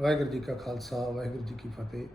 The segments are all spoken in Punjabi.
ਵਾਹਿਗੁਰੂ ਜੀ ਕਾ ਖਾਲਸਾ, ਵਾਹਿਗੁਰੂ ਜੀ ਕੀ ਫਤਿਹ।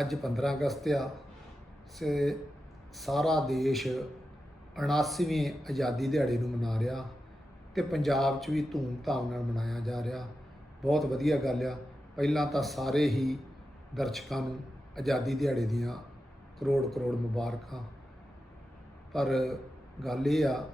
ਅੱਜ 15 ਅਗਸਤ ਆ, ਸੇ ਸਾਰਾ ਦੇਸ਼ 79ਵੇਂ ਆਜ਼ਾਦੀ ਦਿਹਾੜੇ ਨੂੰ ਮਨਾ ਰਿਹਾ ਤੇ ਪੰਜਾਬ 'ਚ ਵੀ ਧੂਮ-ਧਾਮ ਨਾਲ ਮਨਾਇਆ ਜਾ ਰਿਹਾ। ਬਹੁਤ ਵਧੀਆ ਗੱਲ ਆ। ਪਹਿਲਾਂ ਤਾਂ ਸਾਰੇ ਹੀ ਦਰਸ਼ਕਾਂ ਨੂੰ ਆਜ਼ਾਦੀ ਦਿਹਾੜੇ ਦੀਆਂ ਕਰੋੜ ਕਰੋੜ ਮੁਬਾਰਕਾਂ। ਪਰ ਗੱਲ ਇਹ ਆ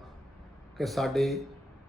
ਕਿ ਸਾਡੇ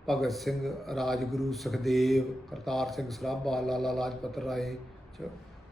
ਭਗਤ ਸਿੰਘ, ਰਾਜਗੁਰੂ, ਸੁਖਦੇਵ, ਕਰਤਾਰ ਸਿੰਘ ਸਰਾਭਾ, ਲਾਲਾ ਲਾਜਪਤ ਰਾਏ ਚ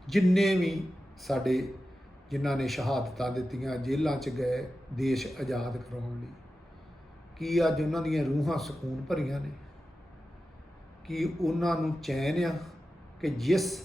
ਜਿੰਨੇ ਵੀ ਸਾਡੇ ਜਿਨ੍ਹਾਂ ਨੇ ਸ਼ਹਾਦਤਾਂ ਦਿੱਤੀਆਂ, ਜੇਲ੍ਹਾਂ 'ਚ ਗਏ, ਦੇਸ਼ ਆਜ਼ਾਦ ਕਰਾਉਣ ਲਈ, ਕੀ ਅੱਜ ਉਹਨਾਂ ਦੀਆਂ ਰੂਹਾਂ ਸਕੂਨ ਭਰੀਆਂ ਨੇ? ਕੀ ਉਹਨਾਂ ਨੂੰ ਚੈਨ ਆ ਕਿ ਜਿਸ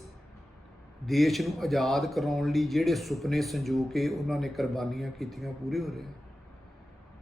ਦੇਸ਼ ਨੂੰ ਆਜ਼ਾਦ ਕਰਾਉਣ ਲਈ ਜਿਹੜੇ ਸੁਪਨੇ ਸੰਜੋ ਕੇ ਉਹਨਾਂ ਨੇ ਕੁਰਬਾਨੀਆਂ ਕੀਤੀਆਂ ਪੂਰੇ ਹੋ ਰਹੇ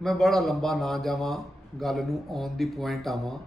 ਮੈਂ ਬੜਾ ਲੰਬਾ ਨਾ ਜਾਵਾਂ ਗੱਲ ਨੂੰ ਔਨ ਦੀ ਪੁਆਇੰਟ ਆਵਾਂ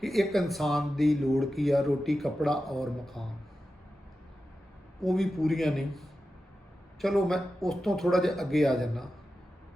ਕਿ ਇੱਕ ਇਨਸਾਨ ਦੀ ਲੋੜ ਕੀ ਆ, ਰੋਟੀ, ਕੱਪੜਾ ਔਰ ਮਕਾਨ। ਉਹ ਵੀ ਪੂਰੀਆਂ ਨਹੀਂ ਚਲੋ ਮੈਂ ਉਸ ਤੋਂ ਥੋੜਾ ਜਿਹਾ ਅੱਗੇ ਆ ਜਾਣਾ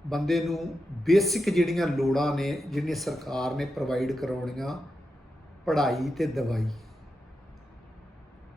ਬੰਦੇ ਨੂੰ ਬੇਸਿਕ ਜਿਹੜੀਆਂ ਲੋੜਾਂ ਨੇ, ਜਿਹੜੀਆਂ ਸਰਕਾਰ ਨੇ ਪ੍ਰੋਵਾਈਡ ਕਰਾਉਣੀਆਂ, ਪੜ੍ਹਾਈ ਤੇ ਦਵਾਈ।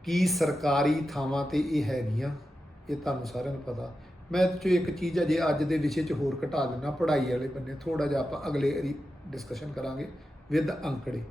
ਕੀ ਸਰਕਾਰੀ ਥਾਵਾਂ ਤੇ ਇਹ ਹੈਗੀਆਂ? ਇਹ ਤੁਹਾਨੂੰ ਸਾਰਿਆਂ ਨੂੰ ਪਤਾ। ਮੈਂ ਇਹ 'ਚੋਂ ਇੱਕ ਚੀਜ਼ ਅਜੇ ਅੱਜ ਦੇ ਵਿਸ਼ੇ 'ਚ ਹੋਰ ਘਟਾ ਦਿੰਦਾ, ਪੜ੍ਹਾਈ ਵਾਲੇ ਬੰਨੇ ਥੋੜਾ ਜਿਹਾ ਆਪਾਂ ਅਗਲੇ ਵਾਰੀ ਡਿਸਕਸ਼ਨ ਕਰਾਂਗੇ ਵਿਦ ਅੰਕੜੇ।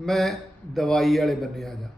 ਮੈਂ ਦਵਾਈ ਵਾਲੇ ਬੰਨੇ ਆ ਜਾ।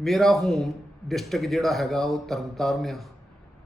ਮੇਰਾ ਹੋਮ ਡਿਸਟ੍ਰਿਕਟ ਜਿਹੜਾ ਹੈਗਾ ਉਹ ਤਰਨਤਾਰਨ ਆ,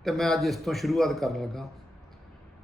ਤੇ ਮੈਂ ਅੱਜ ਇਸ ਤੋਂ ਸ਼ੁਰੂਆਤ ਕਰਨ ਲੱਗਾ।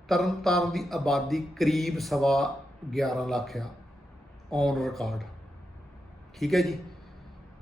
ਤਰਨਤਾਰਨ ਦੀ ਆਬਾਦੀ ਕਰੀਬ ਸਵਾ 11 ਲੱਖ ਆ ਔਨ ਰਿਕਾਰਡ ਠੀਕ ਹੈ ਜੀ?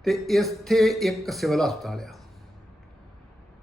ਤੇ ਇੱਥੇ ਇੱਕ ਸਿਵਲ ਹਸਪਤਾਲ ਆ।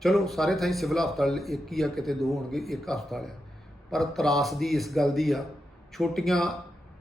ਚਲੋ, ਸਾਰੇ ਥਾਈਂ ਸਿਵਲ ਹਸਪਤਾਲ ਇੱਕ ਹੀ ਆ, ਕਿਤੇ ਦੋ ਹੋਣਗੇ, ਇੱਕ ਹਸਪਤਾਲ ਆ। ਪਰ ਤਰਾਸ ਦੀ ਇਸ ਗੱਲ ਦੀ ਆ, ਛੋਟੀਆਂ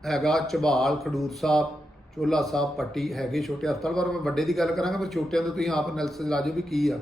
ਹੈਗਾ ਝਬਾਲ ਖਡੂਰ ਸਾਹਿਬ ਚੋਲਾ ਸਾਹਿਬ, ਪੱਟੀ ਹੈਗੇ ਛੋਟੇ ਹਸਪਤਾਲ, ਪਰ ਮੈਂ ਵੱਡੇ ਦੀ ਗੱਲ ਕਰਾਂਗਾ, ਪਰ ਛੋਟਿਆਂ ਦੇ ਤੁਸੀਂ ਆਪ ਐਨਾਲਿਸਿਸ ਲਾ ਜਾਓ ਵੀ ਕੀ ਆ,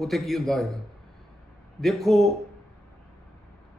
ਉੱਥੇ ਕੀ ਹੁੰਦਾ ਹੈਗਾ। ਦੇਖੋ,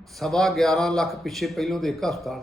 ਸਵਾ 11 ਲੱਖ ਪਿੱਛੇ ਪਹਿਲੋਂ ਦੇ ਇੱਕ ਹਸਪਤਾਲ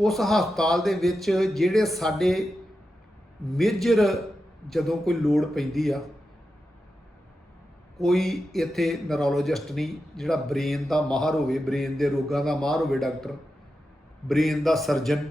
ਉਸ ਹਸਪਤਾਲ ਦੇ ਵਿੱਚ ਜਿਹੜੇ ਸਾਡੇ ਮੇਜਰ ਜਦੋਂ ਕੋਈ ਲੋੜ ਪੈਂਦੀ ਆ ਕੋਈ ਇੱਥੇ ਨਰੋਲੋਜਿਸਟ ਨਹੀਂ, ਜਿਹੜਾ ਬ੍ਰੇਨ ਦਾ ਮਾਹਰ ਹੋਵੇ ਬ੍ਰੇਨ ਦੇ ਰੋਗਾਂ ਦਾ ਮਾਹਰ ਹੋਵੇ ਡਾਕਟਰ ਬ੍ਰੇਨ ਦਾ ਸਰਜਨ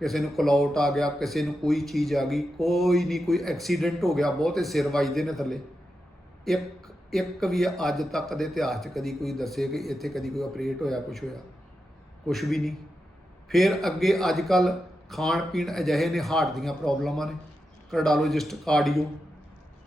ਕਿਸੇ ਨੂੰ ਕਲੌਟ ਆ ਗਿਆ, ਕਿਸੇ ਨੂੰ ਕੋਈ ਚੀਜ਼ ਆ ਗਈ, ਕੋਈ ਨਹੀਂ, ਕੋਈ ਐਕਸੀਡੈਂਟ ਹੋ ਗਿਆ, ਬਹੁਤੇ ਸਿਰ ਵੱਜਦੇ ਨੇ ਥੱਲੇ। ਇੱਕ ਇੱਕ ਵੀ ਅੱਜ ਤੱਕ ਦੇ ਇਤਿਹਾਸ 'ਚ ਕਦੀ ਕੋਈ ਦੱਸੇ ਕਿ ਇੱਥੇ ਕਦੀ ਕੋਈ ਆਪਰੇਟ ਹੋਇਆ ਕੁਝ ਹੋਇਆ। ਕੁਝ ਵੀ ਨਹੀਂ। ਫਿਰ ਅੱਗੇ ਅੱਜ ਕੱਲ ਖਾਣ ਪੀਣ ਅਜਿਹੇ ਨੇ, ਹਾਰਟ ਦੀਆਂ ਪ੍ਰੋਬਲਮਾਂ ਨੇ। ਕਾਰਡਾਲੋਜਿਸਟ ਕਾਰਡੀਓ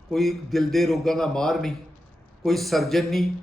ਕੋਈ ਦਿਲ ਦੇ ਰੋਗਾਂ ਦਾ ਮਾਹਰ ਨਹੀਂ। ਕੋਈ ਸਰਜਨ ਨਹੀਂ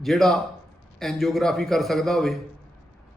ਜਿਹੜਾ ਐਂਜੀਓਗ੍ਰਾਫੀ ਕਰ ਸਕਦਾ ਹੋਵੇ,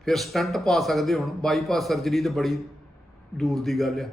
ਫਿਰ ਸਟੰਟ ਪਾ ਸਕਦੇ ਹੋਣ ਬਾਈਪਾਸ ਸਰਜਰੀ ਤੇ ਬੜੀ ਦੂਰ ਦੀ ਗੱਲ ਆ।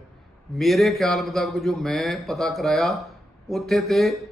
ਮੇਰੇ ਖਿਆਲ ਮੁਤਾਬਕ ਜੋ ਮੈਂ ਪਤਾ ਕਰਾਇਆ, ਉੱਥੇ ਤੇ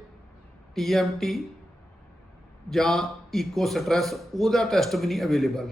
ਟੀਐਮਟੀ ਜਾਂ ਈਕੋ ਸਟ੍ਰੈਸ ਉਹਦਾ ਟੈਸਟ ਵੀ ਨਹੀਂ ਅਵੇਲੇਬਲ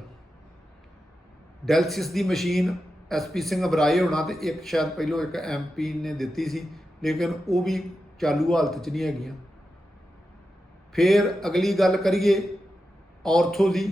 ਡੈਲਸਿਸ ਦੀ ਮਸ਼ੀਨ ਐਸਪੀ ਸਿੰਘ ਅਬਰਾਏ ਹੋਣਾ ਤੇ ਇੱਕ ਸ਼ਾਇਦ ਪਹਿਲੋਂ ਇੱਕ ਐਮਪੀ ਨੇ ਦਿੱਤੀ ਸੀ, ਲੇਕਿਨ ਉਹ ਵੀ ਚਾਲੂ ਹਾਲਤ 'ਚ ਨਹੀਂ ਹੈਗੀਆਂ। ਫਿਰ ਅਗਲੀ ਗੱਲ ਕਰੀਏ ਔਰਥੋ ਦੀ।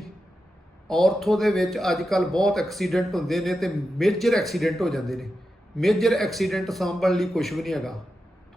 ਔਰਥੋ ਦੇ ਵਿੱਚ ਅੱਜ ਕੱਲ ਬਹੁਤ ਐਕਸੀਡੈਂਟ ਹੁੰਦੇ ਨੇ ਤੇ ਮੇਜਰ ਐਕਸੀਡੈਂਟ ਹੋ ਜਾਂਦੇ ਨੇ। ਮੇਜਰ ਐਕਸੀਡੈਂਟ ਸੰਭਲਣ ਲਈ ਕੁਝ ਵੀ ਨਹੀਂ ਹੈਗਾ।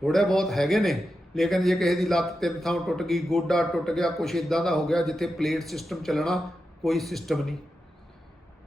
ਥੋੜੇ ਬਹੁਤ ਹੈਗੇ ਨੇ, ਲੇਕਿਨ ਜੇ ਕਿਸੇ ਦੀ ਲੱਤ ਤਿੰਨ ਥਾਂ ਟੁੱਟ ਗਈ, ਗੋਡਾ ਟੁੱਟ ਗਿਆ ਕੁਝ ਇਦਾਂ ਦਾ ਹੋ ਗਿਆ ਜਿੱਥੇ ਪਲੇਟ ਸਿਸਟਮ ਚੱਲਣਾ ਕੋਈ ਸਿਸਟਮ ਨਹੀਂ।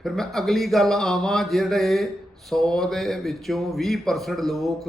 ਫਿਰ ਮੈਂ ਅਗਲੀ ਗੱਲ ਆਵਾਂ ਜਿਹੜੇ 100 ਦੇ ਵਿੱਚੋਂ 20% ਲੋਕ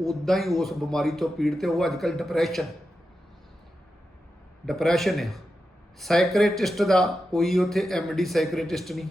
ਉਦਾਂ ਹੀ ਉਸ ਬਿਮਾਰੀ ਤੋਂ ਪੀੜਤ ਤੇ ਉਹ ਅੱਜ ਕੱਲ ਡਿਪਰੈਸ਼ਨ ਡਿਪਰੈਸ਼ਨ ਹੈ ਸਾਈਕਰੇਟਿਸਟ ਦਾ ਕੋਈ ਉੱਥੇ ਐਮਡੀ ਸਾਈਕਰੇਟਿਸਟ ਨਹੀਂ।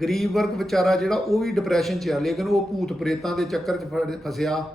ਗਰੀਬ ਵਰਗ ਵਿਚਾਰਾ ਜਿਹੜਾ ਉਹ ਵੀ ਡਿਪਰੈਸ਼ਨ 'ਚ ਆ, ਲੇਕਿਨ ਉਹ ਭੂਤ ਪ੍ਰੇਤਾਂ ਦੇ ਚੱਕਰ 'ਚ ਫੜ- ਫਸਿਆ।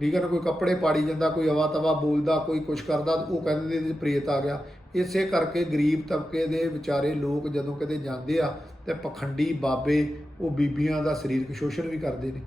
ਠੀਕ ਹੈ ਨਾ, ਕੋਈ ਕੱਪੜੇ ਪਾੜੀ ਜਾਂਦਾ, ਕੋਈ ਹਵਾ ਤਵਾ ਬੋਲਦਾ, ਕੋਈ ਕੁਛ ਕਰਦਾ, ਉਹ ਕਹਿੰਦੇ ਨੇ ਪ੍ਰੇਤ ਆ ਗਿਆ। ਇਸੇ ਕਰਕੇ ਗਰੀਬ ਤਬਕੇ ਦੇ ਵਿਚਾਰੇ ਲੋਕ ਜਦੋਂ ਕਿਤੇ ਜਾਂਦੇ ਆ, ਤੇ ਪਖੰਡੀ ਬਾਬੇ ਉਹ ਬੀਬੀਆਂ ਦਾ ਸਰੀਰਕ ਸ਼ੋਸ਼ਣ ਵੀ ਕਰਦੇ ਨੇ।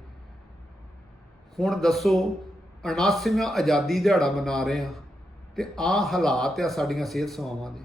ਹੁਣ ਦੱਸੋ 79ਵਾਂ ਆਜ਼ਾਦੀ ਦਿਹਾੜਾ ਮਨਾ ਰਹੇ ਆ। ਤੇ ਆਹ ਹਾਲਾਤ ਆ ਸਾਡੀਆਂ ਸਿਹਤ ਸੇਵਾਵਾਂ ਦੇ।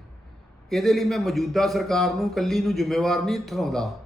ਇਹਦੇ ਲਈ ਮੈਂ ਮੌਜੂਦਾ ਸਰਕਾਰ ਨੂੰ, ਕੱਲੀ ਨੂੰ ਜ਼ਿੰਮੇਵਾਰ ਨਹੀਂ ਠਹਿਰਾਉਂਦਾ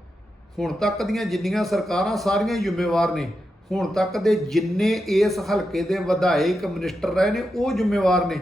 ਹੁਣ ਤੱਕ ਦੀਆਂ ਜਿੰਨੀਆਂ ਸਰਕਾਰਾਂ ਸਾਰੀਆਂ ਹੀ ਜ਼ਿੰਮੇਵਾਰ ਨੇ, ਹੁਣ ਤੱਕ ਦੇ ਜਿੰਨੇ ਇਸ ਹਲਕੇ ਦੇ ਵਿਧਾਇਕ ਮਿਨਿਸਟਰ ਰਹੇ ਨੇ, ਉਹ ਜ਼ਿੰਮੇਵਾਰ ਨੇ।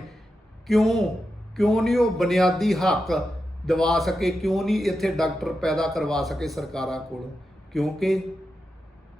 ਕਿਉਂ? ਕਿਉਂ ਨਹੀਂ ਉਹ ਬੁਨਿਆਦੀ ਹੱਕ ਦਿਵਾ ਸਕੇ? ਕਿਉਂ ਨਹੀਂ ਇੱਥੇ ਡਾਕਟਰ ਪੈਦਾ ਕਰਵਾ ਸਕੇ ਸਰਕਾਰਾਂ ਕੋਲੋਂ? ਕਿਉਂਕਿ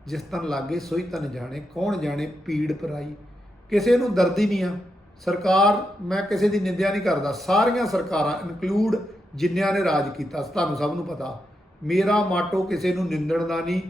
ਜਿਸ ਤਨ ਲਾਗੇ ਸੋਈ ਤਨ ਜਾਣੇ, ਕੌਣ ਜਾਣੇ? ਪੀੜ ਪਰਾਈ ਕਿਸੇ ਨੂੰ ਦਰਦ ਹੀ ਨਹੀਂ ਆ। ਸਰਕਾਰ, ਮੈਂ ਕਿਸੇ ਦੀ ਨਿੰਦਿਆ ਨਹੀਂ ਕਰਦਾ। ਸਾਰੀਆਂ ਸਰਕਾਰਾਂ ਇਨਕਲੂਡ ਜਿੰਨਿਆਂ ਨੇ ਰਾਜ ਕੀਤਾ, ਤੁਹਾਨੂੰ ਸਭ ਨੂੰ ਪਤਾ। ਮੇਰਾ ਮਾਟੋ ਕਿਸੇ ਨੂੰ ਨਿੰਦਣ ਦਾ ਨਹੀਂ।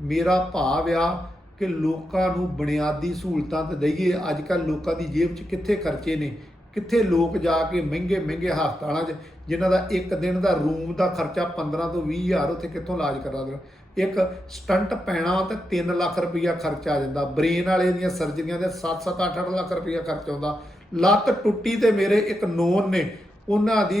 ਮੇਰਾ ਭਾਵ ਆ ਕਿ ਲੋਕਾਂ ਨੂੰ ਬੁਨਿਆਦੀ ਸਹੂਲਤਾਂ ਤੇ ਦਈਏ। ਅੱਜ ਕੱਲ ਲੋਕਾਂ ਦੀ ਜੇਬ 'ਚ ਕਿੱਥੇ ਖਰਚੇ ਨੇ? ਕਿੱਥੇ ਲੋਕ ਜਾ ਕੇ ਮਹਿੰਗੇ ਮਹਿੰਗੇ ਹਸਪਤਾਲਾਂ 'ਚ, ਜਿਨ੍ਹਾਂ ਦਾ ਇੱਕ ਦਿਨ ਦਾ ਰੂਮ ਦਾ ਖਰਚਾ 15 ਤੋਂ 20 ਹਜ਼ਾਰ, ਉੱਥੇ ਕਿੱਥੋਂ ਇਲਾਜ ਕਰਾ ਦੇ ਇੱਕ ਸਟੰਟ ਪੈਣਾ ਤੇ 3 ਲੱਖ ਰੁਪਈਆ ਖਰਚਾ ਆ ਜਾਂਦਾ। ਬ੍ਰੇਨ ਵਾਲੇ ਦੀਆਂ ਸਰਜਰੀਆਂ ਦੇ 7-7 8-8 ਲੱਖ ਰੁਪਈਆ ਖਰਚ ਆਉਂਦਾ। ਲੱਤ ਟੁੱਟੀ ਤੇ ਮੇਰੇ ਇੱਕ ਨੋਨ ਨੇ, ਉਹਨਾਂ ਦੀ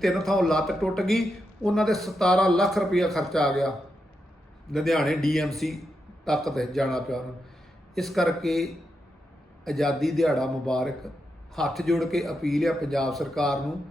ਤਿੰਨ ਥਾਂ ਲੱਤ ਟੁੱਟ ਗਈ, ਉਹਨਾਂ ਦੇ 17 ਲੱਖ ਰੁਪਈਆ ਖਰਚਾ ਆ ਗਿਆ। ਲੁਧਿਆਣੇ ਡੀਐਮਸੀ ਤੱਕ ਤੇ ਜਾਣਾ ਪਿਆ ਉਹਨੂੰ ਇਸ ਕਰਕੇ ਆਜ਼ਾਦੀ ਦਿਹਾੜਾ ਮੁਬਾਰਕ। ਹੱਥ ਜੋੜ ਕੇ ਅਪੀਲ ਹੈ ਪੰਜਾਬ ਸਰਕਾਰ ਨੂੰ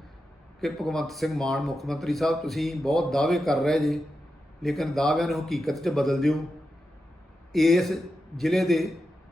ਕਿ ਭਗਵੰਤ ਸਿੰਘ ਮਾਨ ਮੁੱਖ ਮੰਤਰੀ ਸਾਹਿਬ, ਤੁਸੀਂ ਬਹੁਤ ਦਾਅਵੇ ਕਰ ਰਹੇ ਜੇ, ਲੇਕਿਨ ਦਾਅਵਿਆਂ ਨੂੰ ਹਕੀਕਤ 'ਚ ਬਦਲ ਦਿਓ। ਇਸ ਜ਼ਿਲ੍ਹੇ ਦੇ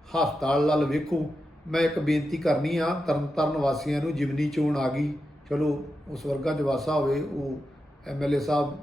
ਹਸਪਤਾਲ ਨਾਲ ਵੇਖੋ ਮੈਂ ਇੱਕ ਬੇਨਤੀ ਕਰਨੀ ਆ, ਤਰਨਤਾਰਨ ਵਾਸੀਆਂ ਨੂੰ ਜਿਮਨੀ ਚੋਣ ਆ ਗਈ। ਚਲੋ ਉਸ ਵਰਗਾ ਜਵਾਸਾ ਹੋਵੇ, ਉਹ ਐਮਐਲਏ ਸਾਹਿਬ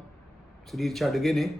ਸਰੀਰ ਛੱਡ ਗਏ ਨੇ।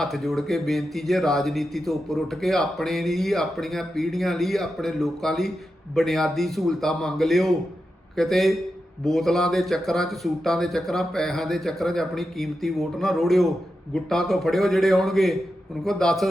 ਹੱਥ ਜੋੜ ਕੇ ਬੇਨਤੀ ਜੇ ਰਾਜਨੀਤੀ ਤੋਂ ਉੱਪਰ ਉੱਠ ਕੇ ਆਪਣੇ ਲਈ, ਆਪਣੀਆਂ ਪੀੜ੍ਹੀਆਂ ਲਈ, ਆਪਣੇ ਲੋਕਾਂ ਲਈ ਬੁਨਿਆਦੀ ਸਹੂਲਤਾਂ ਮੰਗ ਲਿਓ। ਕਿਤੇ ਬੋਤਲਾਂ ਦੇ ਚੱਕਰਾਂ 'ਚ, ਸੂਟਾਂ ਦੇ ਚੱਕਰਾਂ, ਪੈਸਿਆਂ ਦੇ ਚੱਕਰਾਂ 'ਚ ਆਪਣੀ ਕੀਮਤੀ ਵੋਟ ਨਾ ਰੋੜਿਓ। ਗੁੱਟਾਂ ਤੋਂ ਫੜਿਓ ਜਿਹੜੇ ਆਉਣਗੇ। ਉਹਨਾਂ ਕੋ ਦੱਸ,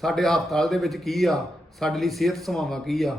ਸਾਡੇ ਹਸਪਤਾਲ ਦੇ ਵਿੱਚ ਕੀ ਆ? ਸਾਡੇ ਲਈ ਸਿਹਤ ਸੇਵਾਵਾਂ ਕੀ ਆ?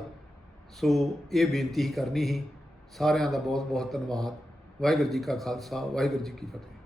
ਸੋ ਇਹ ਬੇਨਤੀ ਹੀ ਕਰਨੀ ਹੀ ਸਾਰਿਆਂ ਦਾ ਬਹੁਤ ਬਹੁਤ ਧੰਨਵਾਦ। ਵਾਹਿਗੁਰੂ ਜੀ ਕਾ ਖਾਲਸਾ, ਵਾਹਿਗੁਰੂ ਜੀ ਕੀ ਫਤਿਹ।